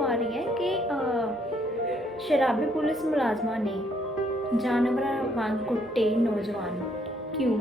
ਆ ਰਹੀ ਹੈ ਕਿ ਸ਼ਰਾਬੀ ਪੁਲਿਸ ਮੁਲਾਜ਼ਮਾਂ ਨੇ ਜਾਨਵਰਾਂ ਵਾਂਗ ਕੁੱਟੇ ਨੌਜਵਾਨ। ਕਿਉਂ?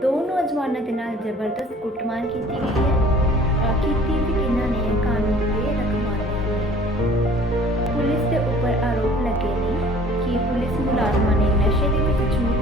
ਦੋ ਨੌਜਵਾਨਾਂ ਦੇ ਨਾਲ ਜ਼ਬਰਦਸਤ ਕੁੱਟਮਾਰ ਕੀਤੀ ਗਈ ਹੈ। ਕੀਤੀ ਵੀ ਕਿਹਨਾਂ ਨੇ ਕਾਨੂੰਨ ਦੇ ਰਖਵਾਲੇ ਪੁਲਿਸ ਦੇ ਉੱਪਰ ਆਰੋਪ ਲੱਗੇ ਨੇ ਕਿ ਪੁਲਿਸ ਮੁਲਾਜ਼ਮਾਂ ਨੇ ਨਸ਼ੇ ਦੇ ਵਿੱਚ ਚੂਰ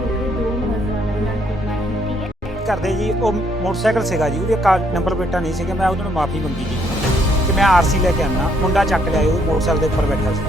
ਕਰਦੇ ਜੀ, ਉਹ ਮੋਟਰਸਾਈਕਲ ਸੀਗਾ ਜੀ, ਉਹਦੇ ਕਾ ਨੰਬਰ ਪਲੇਟਾਂ ਨਹੀਂ ਸੀਗਾ, ਮੈਂ ਉਹਨਾਂ ਨੂੰ ਮਾਫੀ ਮੰਗੀ ਜੀ। ਕਿ ਮੈਂ ਆਰਸੀ ਲੈ ਕੇ ਆਉਣਾ ਮੁੰਡਾ ਚੱਕ ਲਿਆ ਉਹ ਮੋਟਰਸਾਈਕਲ ਦੇ ਉੱਪਰ ਬੈਠਾ ਸੀ।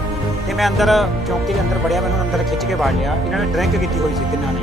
ਤੇ ਮੈਂ ਅੰਦਰ ਚੌਂਕੀ ਦੇ ਅੰਦਰ ਵੜਿਆ ਮੈਨੂੰ ਅੰਦਰ ਖਿੱਚ ਕੇ ਬਾੜ ਲਿਆ। ਇਹਨਾਂ ਨੇ ਡਰਿੰਕ ਕੀਤੀ ਹੋਈ ਸੀ ਤਿੰਨਾਂ ਨੇ।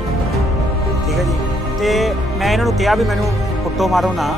ਠੀਕ ਹੈ ਜੀ? ਤੇ ਮੈਂ ਇਹਨਾਂ ਨੂੰ ਕਿਹਾ ਵੀ ਮੈਨੂੰ ਕੁੱਟੋ ਮਾਰੋ ਨਾ।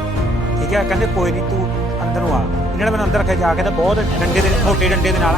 ਠੀਕ ਹੈ? ਕਹਿੰਦੇ ਕੋਈ ਨਹੀਂ ਤੂੰ ਅੰਦਰ ਨੂੰ ਆ। ਇਹਨਾਂ ਨੇ ਮੈਨੂੰ ਅੰਦਰ ਰੱਖਿਆ ਜਾ ਕੇ ਤਾਂ ਬਹੁਤ ਡੰਡੇ ਦੇ, ਮੋਟੇ ਡੰਡੇ ਦੇ ਨਾਲ।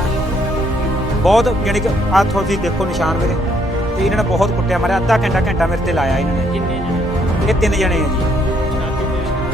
ਬਹੁਤ ਯਾਨੀ ਕਿ ਆਹ ਤੁਸੀਂ ਦੇਖੋ ਨਿਸ਼ਾਨ ਮੇਰੇ। ਤੇ ਇਹਨਾਂ ਨੇ ਬਹੁਤ ਕੁੱਟਿਆ ਮਾਰਿਆ, ਅੱਧਾ ਘੰਟਾ ਘੰਟਾ ਮੇਰੇ ਤੇ ਲਾਇਆ ਇਹਨਾਂ ਨੇ। ਜਿੰਨੇ ਇਹ ਤਿੰਨ ਜਣੇ ਆ ਜੀ।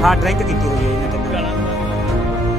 ਹਾਂ ਡਰਿੰਕ ਕੀਤੀ ਹੋਈ ਹੈ ਇਹਨਾਂ ਤੇ ਗਾਲਾਂ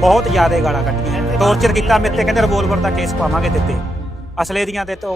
ਬਹੁਤ ਜ਼ਿਆਦਾ ਗਾਲਾਂ ਕੱਢੀਆਂ। ਟੌਰਚਰ ਕੀਤਾ ਮੇਰੇ ਤੇ, ਕਹਿੰਦੇ ਰਿਵੋਲਵਰ ਦਾ ਕੇਸ ਪਾਵਾਂਗੇ ਦਿੱਤੇ ਅਸਲੇ ਦੀਆਂ ਤੇ ਤਾਂ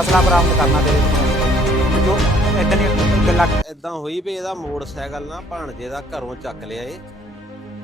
ਅਸਲਾ ਬਰਾਮਦ ਕਰਨਾ ਤੇਰੇ ਤੋਂ। ਜੋ ਇਦਾਂ ਦੀਆਂ ਗੱਲਾਂ ਇਦਾਂ ਹੋਈ ਵੀ ਇਹਦਾ ਮੋਟਰਸਾਈਕਲ ਨਾ ਭਾਣਜੇ ਦਾ ਘਰੋਂ ਚੱਕ ਲਿਆ ਏ।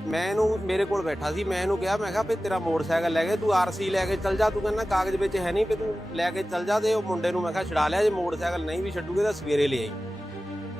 ਮੈਂ ਇਹਨੂੰ ਮੇਰੇ ਕੋਲ ਬੈਠਾ ਸੀ, ਮੈਂ ਇਹਨੂੰ ਕਿਹਾ, ਮੈਂ ਕਿਹਾ ਵੀ ਤੇਰਾ ਮੋਟਰਸਾਈਕਲ ਲੈ ਕੇ ਤੂੰ ਆਰਸੀ ਲੈ ਕੇ ਚੱਲ ਜਾ, ਤੂੰ ਕਹਿੰਦਾ ਕਾਗਜ਼ ਵਿੱਚ ਹੈ ਨਹੀਂ ਵੀ ਤੂੰ ਲੈ ਕੇ ਚੱਲ ਜਾ ਤੇ ਉਹ ਮੁੰਡੇ ਨੂੰ ਮੈਂ ਕਿਹਾ ਛਡਾ ਲਿਆ, ਜੇ ਮੋਟਰਸਾਈਕਲ ਨਹੀਂ ਵੀ ਛੱਡੂਗੇ ਤਾਂ ਸਵੇਰੇ ਲੈ ਆਈ।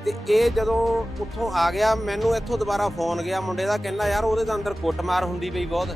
ਤੇ ਇਹ ਜਦੋਂ ਉੱਥੋਂ ਆ ਗਿਆ, ਮੈਨੂੰ ਇੱਥੋਂ ਦੁਬਾਰਾ ਫੋਨ ਗਿਆ, ਮੁੰਡੇ ਦਾ ਕਹਿੰਦਾ, ਯਾਰ, ਉਹਦੇ ਤਾਂ ਅੰਦਰ ਕੁੱਟਮਾਰ ਹੁੰਦੀ ਪਈ ਬਹੁਤ।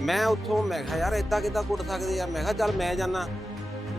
ਮੈਂ ਉੱਥੋਂ, ਮੈਂ ਕਿਹਾ, ਯਾਰ ਇਦਾਂ ਕਿੱਦਾਂ ਕੁੱਟ ਸਕਦੇ ਆ? ਮੈਂ ਕਿਹਾ, ਚੱਲ, ਮੈਂ ਜਾਣਾ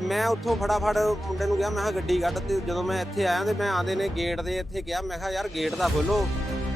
ਮੈਂ ਉੱਥੋਂ ਫਟਾਫਟ ਮੁੰਡੇ ਨੂੰ ਕਿਹਾ, ਮੈਂ ਕਿਹਾ, ਗੱਡੀ ਕੱਢ। ਤੇ ਜਦੋਂ ਮੈਂ ਇੱਥੇ ਆਇਆ ਤੇ ਮੈਂ ਆਂਦੇ ਨੇ ਗੇਟ ਦੇ ਇੱਥੇ ਕਿਹਾ, ਮੈਂ ਕਿਹਾ, ਯਾਰ ਗੇਟ ਦਾ ਖੋਲੋ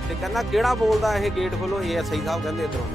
ਤੇ ਕਹਿੰਦਾ, ਕਿਹੜਾ ਬੋਲਦਾ ਇਹ ਗੇਟ ਖੋਲੋ ਇਹ ਐਸਆਈ ਸਾਹਿਬ ਕਹਿੰਦੇ ਇਧਰੋਂ।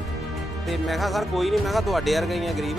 ਤੇ ਮੈਂ ਕਿਹਾ, ਸਰ, ਕੋਈ ਨਹੀਂ, ਮੈਂ ਕਿਹਾ, ਤੁਹਾਡੇ ਵਰਗੇ ਹੀ ਆ ਗਰੀਬ।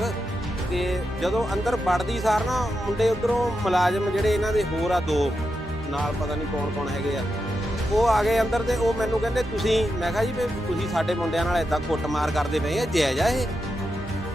ਤੇ ਜਦੋਂ ਅੰਦਰ ਵੜਦੀ ਸਾਰ ਨਾ, ਮੁੰਡੇ ਉਧਰੋਂ ਮੁਲਾਜ਼ਮ ਜਿਹੜੇ ਇਹਨਾਂ ਦੇ ਹੋਰ ਆ ਦੋ ਨਾਲ ਪਤਾ ਨਹੀਂ ਕੌਣ ਕੌਣ ਹੈਗੇ ਆ। ਉਹ ਆ ਗਏ ਅੰਦਰ ਤੇ ਉਹ ਮੈਨੂੰ ਕਹਿੰਦੇ, ਤੁਸੀਂ ਮੈਂ ਕਿਹਾ ਜੀ, ਵੀ ਤੁਸੀਂ ਸਾਡੇ ਮੁੰਡਿਆਂ ਨਾਲ ਇਦਾਂ ਕੁੱਟਮਾਰ ਕਰਦੇ ਪਏ ਆ, ਜਾਇਜ਼ ਆ ਇਹ?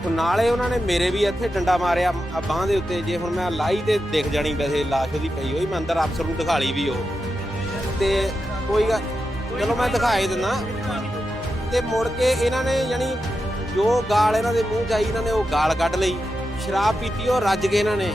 ਉਹ ਨਾਲੇ ਉਹਨਾਂ ਨੇ ਮੇਰੇ ਵੀ ਇੱਥੇ ਡੰਡਾ ਮਾਰਿਆ, ਆ ਬਾਹ ਦੇ ਉੱਤੇ, ਜੇ ਹੁਣ ਮੈਂ ਲਾਈ ਤੇ ਦਿਖ ਜਾਣੀ ਵੈਸੇ ਲਾਸ਼ ਉਹਦੀ ਪਈ ਹੋਈ, ਮੈਂ ਅੰਦਰ ਅਫਸਰ ਨੂੰ ਦਿਖਾ ਲਈ ਵੀ ਉਹ। ਤੇ ਕੋਈ ਗੱਲ ਚਲੋ ਮੈਂ ਦਿਖਾਏ ਦਿੰਦਾ। ਤੇ ਮੁੜ ਕੇ ਇਹਨਾਂ ਨੇ ਯਾਨੀ ਜੋ ਗਾਲ ਇਹਨਾਂ ਦੇ ਮੂੰਹ 'ਚ ਆਈ, ਇਹਨਾਂ ਨੇ ਉਹ ਗਾਲ ਕੱਢ ਲਈ, ਸ਼ਰਾਬ ਪੀਤੀ, ਉਹ ਰੱਜ ਕੇ ਇਹਨਾਂ ਨੇ।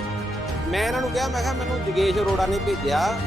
ਮੈਂ ਇਹਨਾਂ ਨੂੰ ਕਿਹਾ, ਮੈਂ ਕਿਹਾ ਮੈਨੂੰ ਜਗੇਸ਼ ਅਰੋੜਾ ਨੇ ਭੇਜਿਆ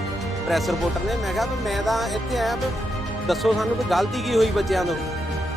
ਪ੍ਰੈਸ ਰਿਪੋਰਟਰ ਨੇ। ਮੈਂ ਕਿਹਾ ਵੀ ਮੈਂ ਤਾਂ ਇੱਥੇ ਆਇਆ ਵੀ ਦੱਸੋ ਸਾਨੂੰ ਵੀ ਗਲਤੀ ਕੀ ਹੋਈ ਬੱਚਿਆਂ ਤੋਂ।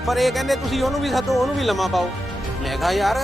ਪਰ ਇਹ ਕਹਿੰਦੇ ਤੁਸੀਂ ਉਹਨੂੰ ਵੀ ਸੱਦੋ, ਉਹਨੂੰ ਵੀ ਲੰਮਾ ਪਾਓ। ਮੈਂ ਕਿਹਾ ਯਾਰ,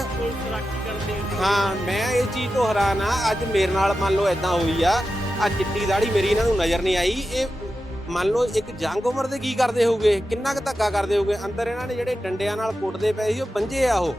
ਹਾਂ, ਮੈਂ ਇਹ ਚੀਜ਼ ਤੋਂ ਹੈਰਾਨ ਆ ਅੱਜ ਮੇਰੇ ਨਾਲ ਮੰਨ ਲਓ ਇਦਾਂ ਹੋਈ ਆ। ਆ ਚਿੱਟੀ ਦਾੜੀ ਮੇਰੀ ਇਹਨਾਂ ਨੂੰ ਨਜ਼ਰ ਨਹੀਂ ਆਈ। ਇਹ ਮੰਨ ਲਓ ਇੱਕ ਜੰਗ ਉਮਰ ਦੇ ਕੀ ਕਰਦੇ ਹੋਗੇ ਕਿੰਨਾ ਕੁ ਧੱਕਾ ਕਰਦੇ ਹੋਗੇ ਅੰਦਰ ਇਹਨਾਂ ਨੇ ਜਿਹੜੇ ਡੰਡਿਆਂ ਨਾਲ ਕੁੱਟਦੇ ਪਏ ਸੀ, ਉਹ ਬੰਜੇ ਆ ਉਹ।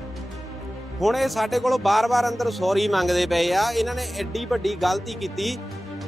ਹੁਣ ਇਹ ਸਾਡੇ ਕੋਲੋਂ ਬਾਰ-ਬਾਰ ਅੰਦਰ ਸੌਰੀ ਮੰਗਦੇ ਪਏ ਆ। ਇਹਨਾਂ ਨੇ ਐਡੀ ਵੱਡੀ ਗਲਤੀ ਕੀਤੀ,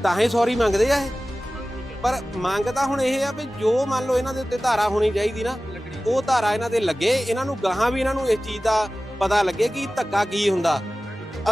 ਤਾਂ ਹੀ ਸੌਰੀ ਮੰਗਦੇ ਆ ਇਹ। ਪਰ ਮੰਗ ਤਾਂ ਹੁਣ ਇਹ ਆ ਵੀ ਜੋ ਮੰਨ ਲਓ ਇਹਨਾਂ ਦੇ ਉੱਤੇ ਧਾਰਾ ਹੋਣੀ ਚਾਹੀਦੀ ਨਾ, ਉਹ ਧਾਰਾ ਇਹਨਾਂ ਦੇ ਲੱਗੇ। ਇਹਨਾਂ ਨੂੰ ਗਾਹਾਂ ਵੀ ਇਹਨਾਂ ਨੂੰ ਇਸ ਚੀਜ਼ ਦਾ ਪਤਾ ਲੱਗੇ ਕਿ ਧੱਕਾ ਕੀ ਹੁੰਦਾ।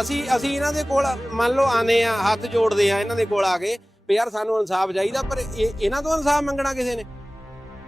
ਅਸੀਂ ਅਸੀਂ ਇਹਨਾਂ ਦੇ ਕੋਲ ਮੰਨ ਲਓ ਆਨੇ ਆ, ਹੱਥ ਜੋੜਦੇ ਆ ਇਹਨਾਂ ਦੇ ਕੋਲ ਆ ਕੇ, ਵੀ ਯਾਰ ਸਾਨੂੰ ਇਨਸਾਫ ਚਾਹੀਦਾ, ਪਰ ਇਹ, ਇਹਨਾਂ ਤੋਂ ਇਨਸਾਫ ਮੰਗਣਾ ਕਿਸੇ ਨੇ?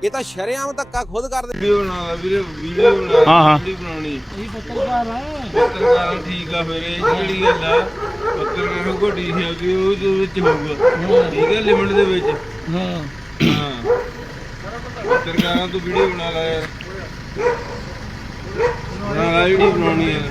ਇਹ ਤਾਂ ਸ਼ਰੇਆਮ ਧੱਕਾ ਖੁਦ ਕਰਦੇ ਵੀਡੀਓ ਬਣਾ ਵੀਰੇ ਵੀਡੀਓ ਬਣਾ ਹਾਂ, ਹਾਂ। ਜਿਹੜੀ ਬਣਾਉਣੀ। ਇਹ ਪੱਤਰਕਾਰ ਆ। ਪੱਤਰਕਾਰ ਠੀਕ ਆ ਫਿਰ ਇਹ ਜਿਹੜੀ ਗੱਲ ਆ ਪੱਤਰਕਾਰ ਨੂੰ ਘੋਟੀ ਸੀ ਕਿ ਉਹ ਦੇ ਵਿੱਚ ਹੋਊਗਾ। ਠੀਕ ਹੈ ਲਿਮਿਟ ਦੇ ਵਿੱਚ। ਹਾਂ। ਹਾਂ। ਪੱਤਰਕਾਰਾਂ ਤੋਂ ਵੀਡੀਓ ਬਣਾ ਲਾ ਯਾਰ। ਬਣਾ ਲਾ ਜਿਹੜੀ ਬਣਾਉਣੀ ਹੈ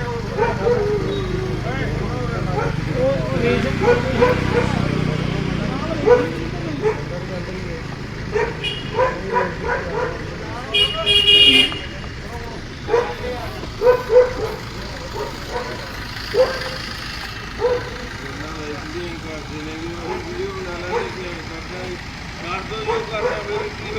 ਜੋ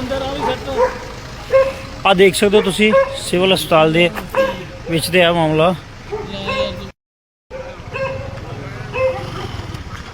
ਕਰਨਾ ਫਿਰ ਦੀ ਆ ਦੇਖ ਸਕਦੇ ਹੋ ਤੁਸੀਂ ਸਿਵਲ ਹਸਪਤਾਲ ਦੇ ਵਿੱਚ ਤੇ ਆ ਮਾਮਲਾ।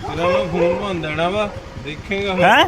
ਤੇਰਾ ਮੈਂ ਫੋਨ ਬੰਦ ਦੇਣਾ ਵਾ ਦੇਖੇਗਾ ਫਿਰ। ਹੈ?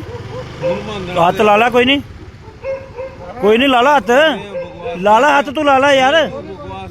ਫੋਨ ਬੰਦ ਦੇਣਾ ਹੱਥ ਲਾ ਲਾ ਕੋਈ ਨਹੀਂ। ਕੋਈ ਨਹੀਂ ਲਾ ਲਾ ਹੱਥ। ਲਾ ਲਾ ਹੱਥ ਤੂੰ ਲਾ ਲਾ ਯਾਰ।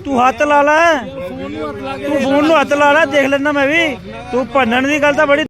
ਤੂੰ ਹੱਥ ਲਾ ਲਾ। ਤੂੰ ਫੋਨ ਨੂੰ ਹੱਥ ਲਾ ਦੇਖ ਲੈਣਾ ਮੈਂ ਵੀ। ਤੂੰ ਭੰਨਣ ਦੀ ਗੱਲ ਤਾਂ ਬੜੀ